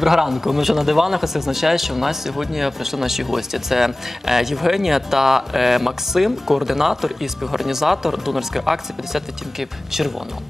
Доброго ранку. Ми вже на диванах, а це означає, що в нас сьогодні прийшли наші гості. Це е, Євгенія та е, Максим, координатор і співорганізатор донорської акції 50 відтінків червоного.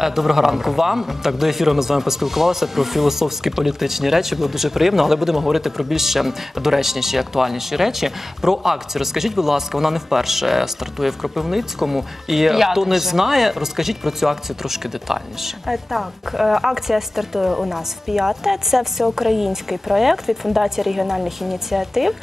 Е, Доброго ранку вам. Так, до ефіру ми з вами поспілкувалися про філософські політичні речі. Було дуже приємно, але будемо говорити про більш доречніші актуальніші речі. Про акцію розкажіть, будь ласка, вона не вперше стартує в Кропивницькому. І хто не знає, розкажіть про цю акцію трошки детальніше. Так, акція стартує у нас в п'яте. Це всеукраїнський проєкт від Фундації регіональних ініціатив.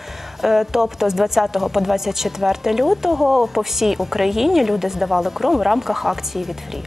Е, Тобто з 20 по 24 лютого по всій Україні люди здавали кров в рамках акції від Фрі.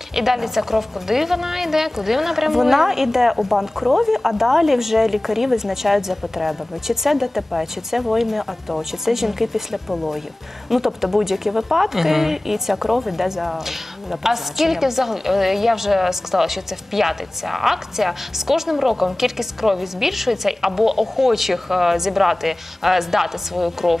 І далі ця кров куди вона йде, куди вона прямує? Вона йде у банк крові, а далі вже лікарі визначають за потребами. Чи це ДТП, чи це воїни АТО, чи це жінки після пологів. Ну тобто будь-які випадки, і ця кров йде за, за А призначенням. скільки взагалі е, я вже сказала, що це в п'яте ця акція. З кожним роком кількість крові збільшується або охочих е, зібрати, е, здати свою кров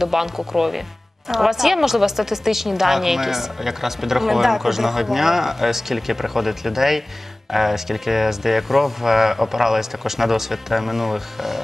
до банку крові. У вас так. є можливо статистичні дані так, якісь? Ми якраз Ми, підраховуємо да, кожного дня, е, скільки приходить людей, е, скільки здає кров. Е, Опирались також на досвід е, минулих е, е,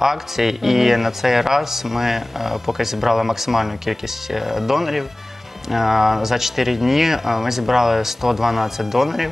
акцій. І на цей раз ми е, поки зібрали максимальну кількість е, донорів. Е, За 4 дні е, ми зібрали 112 донорів.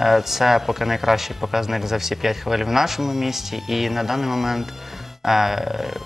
Е, Це поки найкращий показник за всі 5 хвилин в нашому місті. І на даний момент, е,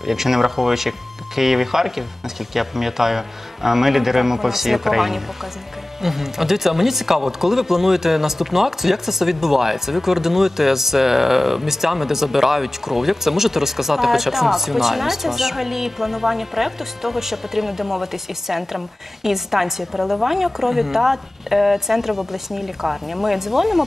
якщо не враховуючи Київ і Харків, наскільки я пам'ятаю, е, ми лідируємо по всій Україні. показники. Мгм. А Дивіться, а мені цікаво, от коли ви плануєте наступну акцію, як це все відбувається? Ви координуєте з е, місцями, де забирають кров. Як це можете розказати, хоча б так, функціональність починається вашу? взагалі планування проекту з того, що потрібно домовитись із центром із станцією переливання крові та е, центром в обласній лікарні. Ми дзвонимо,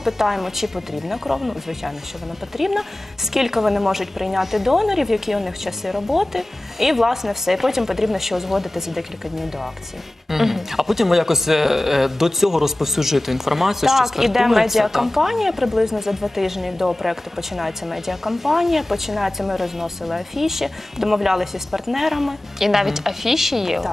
питаємо, чи потрібна кров. Ну, звичайно, що вона потрібна, скільки вони можуть прийняти донорів, які у них часи роботи, і власне все. І потім потрібно ще узгодити за декілька днів до акції. Мгм. А потім ви якось е, е, до цього розповсюджуєте інформацію, що Так, іде медіакампанія. Приблизно за два тижні до проекту починається медіакампанія. Починається, ми розносили афіші, домовлялися з партнерами. І навіть афіші є у Так.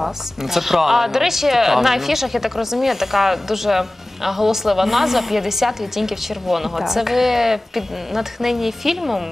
вас. Ну, це правильно. А до речі, це правильно. на афішах, я так розумію, така дуже голослива назва 50 відтінків червоного. Так. Це ви під натхнені фільмом?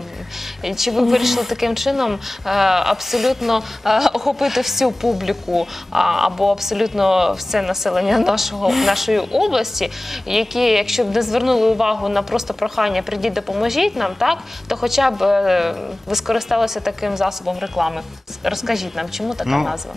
Чи ви вирішили таким чином е, абсолютно е, охопити всю публіку або абсолютно все населення нашого нашої області, які, якщо б не звернули увагу на просто прохання прийдіть, допоможіть нам, так то хоча б е, ви скористалися таким засобом реклами. Розкажіть нам, чому така Ну, назва?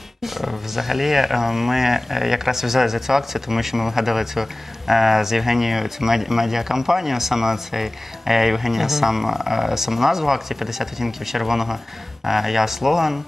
Взагалі, ми якраз взяли за цю акцію, тому що ми вигадали цю з Євгенією цю меді- медіакампанію. Саме цей е, Євгенія сам е, саму назву акції 50 відтінків червоного. Е, Я слоган.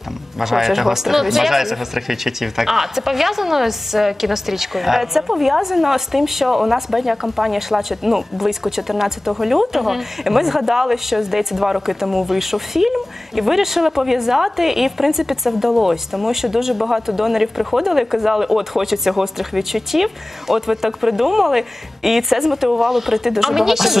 Там бажаєте гострих, гострих відчуттів? бажаєте гострих відчуттів. Так А, це пов'язано з е, кінострічкою? Е, Це пов'язано з тим, що у нас медіакампанія йшла чот- ну, близько 14 лютого, і ми згадали, що здається, два роки тому вийшов фільм, і вирішили пов'язати. І в принципі це вдалося, тому що дуже багато донорів приходили і казали, от хочеться гострих відчуттів, от ви так придумали, і це змотивувало прийти дуже А мені багато. А що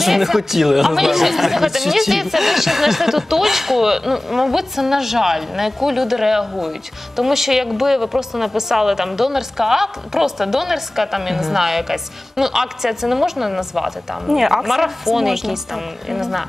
ж ви не хотіли? А мені ще слухайте, мені здається, ви ще знайшли ту точку. Ну мабуть, це на жаль, на яку люди реагують. Тому що якби ви просто написали там донорська ак, просто донорська, там я не знаю, якась ну акція, це не можна назвати там Ні, марафон, якийсь там, я не знаю.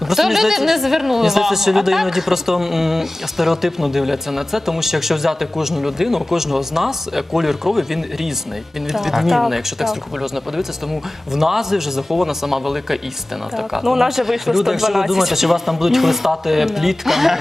Ну, просто То люди здається- не звернули Мені здається, увагу. що люди А так- іноді просто м, стереотипно дивляться на це, тому що якщо взяти кожну людину, у кожного з нас е, колір крові він різний, він від- Так. відмінний, Так, якщо так так. скрупульозно подивитися. Тому в назві вже захована сама велика істина. Так. Така Ну, у нас же вийшло люди, якщо ви 112. думаєте, що вас там будуть хлистати плітками,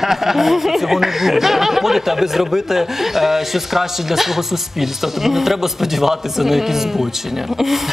цього не буде. Ви Приходите, аби зробити е, щось краще для свого суспільства. Тому не треба сподіватися на якісь збочення.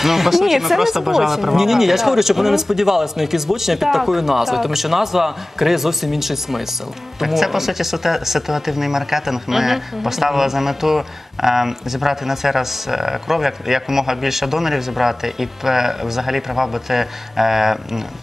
ну по суті, Ні, ми це просто бажали збочення. Ні, ні, ні, я ж говорю, щоб вони не сподівалися на якісь збочення під Так, такою назвою, тому що назва криє зовсім інший смисл. Так, це по суті ситуативний маркетинг. Ми поставили за мету е, зібрати на цей раз е, кров, як якомога більше донорів зібрати, і взагалі привабити, е,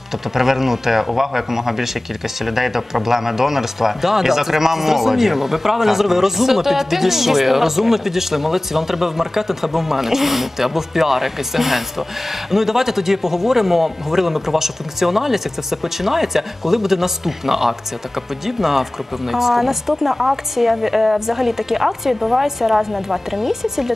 тобто привернути увагу якомога більшої кількості людей до проблеми донорства, Да, і да, зокрема це, це молоді. зрозуміло. Ви правильно Так, зробили. Розумно підійшли. Розумно підійшли. Молодці. Вам треба в маркетинг або в менеджмент або в піар, якесь агентство. Ну і давайте тоді поговоримо. Говорили ми про вашу функціональність, як це все починається. Відбувається. Коли буде наступна акція, така подібна в Кропивницькому? А наступна акція е, взагалі такі акції відбуваються раз на 2-3 місяці для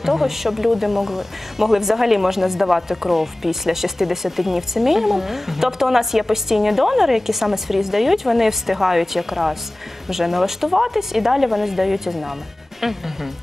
того, щоб люди могли могли взагалі можна здавати кров після 60 днів. Це мінімум. Тобто, у нас є постійні донори, які саме з фрі здають. Вони встигають якраз вже налаштуватись, і далі вони здають із нами.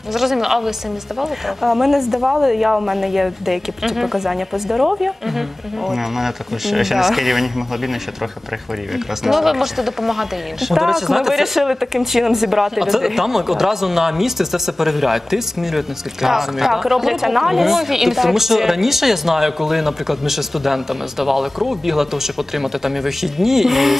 Зрозуміло, а ви самі здавали кров? А, Ми не здавали. Я у мене є деякі показання по здоров'ю. От. Ну, У мене також Да. ще низький рівень гемоглобіну, ще трохи прихворів якраз на Ну, ви можете допомагати іншим. Ну, до так, знаєте, ми це- вирішили таким чином зібрати А це людей. там одразу на місці це все перевіряють. Тиск міряють, наскільки я Так, розумію. так, да? роблять Глибоко аналіз. крові, Тобто, тому що раніше я знаю, коли, наприклад, ми ще студентами здавали кров, бігла то, щоб отримати там і вихідні, і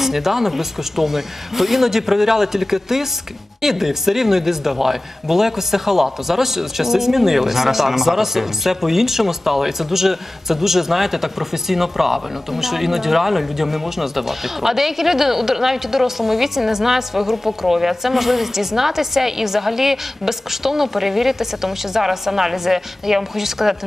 сніданок безкоштовний, то іноді перевіряли тільки тиск. Іди, все рівно йди здавай. Було якось це халато. Зараз часи змінилися. Зараз так, зараз все по-іншому стало, і це дуже, це дуже, знаєте, так професійно правильно, тому що іноді реально людям не можна здавати кров. А деякі люди навіть у дорослому віці не знають свою групу крові. А це можливість дізнатися і взагалі безкоштовно перевіритися, тому що зараз аналізи, я вам хочу сказати,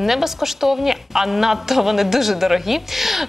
не безкоштовні, а надто вони дуже дорогі.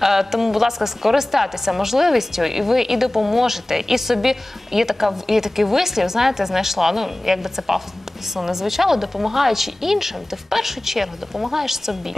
Е, Тому, будь ласка, скористайтеся можливістю, і ви і допоможете. І собі є така є такий вислів, знаєте, знайшла. Ну як би це пафосно не звучало, допомагаючи іншим, ти в першу чергу допомагаєш собі.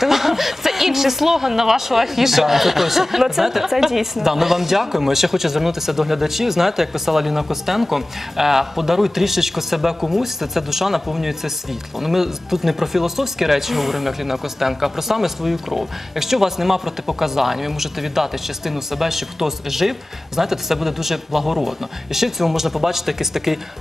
Тому це інший слоган на вашу афішу. Так, це точно. Ну, це, Знаєте, це дійсно. Да, ми вам дякуємо. Ще хочу звернутися до глядачів. Знаєте, як писала Ліна Костенко, е, подаруй трішечку себе комусь, це, це душа наповнюється світло. Ну ми тут не про філософські речі говоримо, як Ліна Костенко, а про саме свою кров. Якщо у вас нема протипоказань, ви можете віддати частину себе, щоб хтось жив. Знаєте, це буде дуже благородно. І ще в цьому можна побачити якийсь такий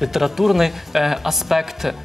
літературний е, аспект,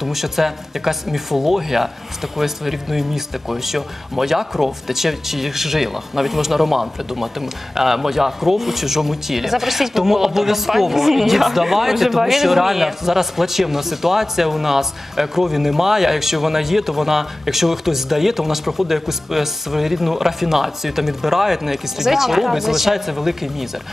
тому що це якась міфологія з такою своєрідною містикою, що моя кров тече в чиїх жилах. Навіть можна роман придумати. е, Моя кров у чужому тілі. Запросіть тому обов'язково ідіть здавайте, тому що реально зараз плачевна ситуація у нас. е, Крові немає. А якщо вона є, то вона, якщо хтось здає, то вона ж проходить якусь е, своєрідну рафінацію, там відбирають на якісь Звичайно, хвороби, і залишається великий мізер.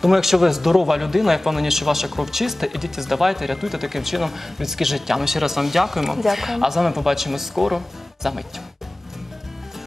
Тому, якщо ви здорова людина, я впевнені, що ваша кров чиста, ідіть і здавайте, рятуйте таким чином людське життя. Ми ще раз вам дякуємо. Дякуємо. А з вами побачимо скоро за миттю.